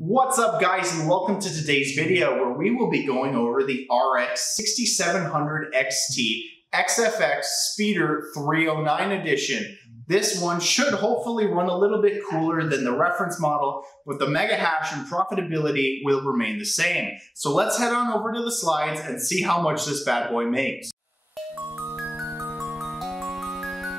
What's up guys and welcome to today's video where we will be going over the RX 6700 XT XFX Speedster 309 edition. This one should hopefully run a little bit cooler than the reference model, but the mega hash and profitability will remain the same. So let's head on over to the slides and see how much this bad boy makes.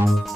Bye.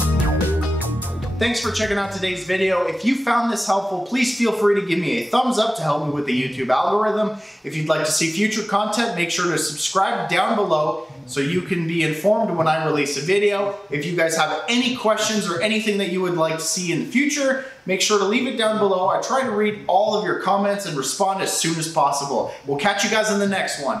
Thanks for checking out today's video. If you found this helpful, please feel free to give me a thumbs up to help me with the YouTube algorithm. If you'd like to see future content, make sure to subscribe down below so you can be informed when I release a video. If you guys have any questions or anything that you would like to see in the future, make sure to leave it down below. I try to read all of your comments and respond as soon as possible. We'll catch you guys in the next one.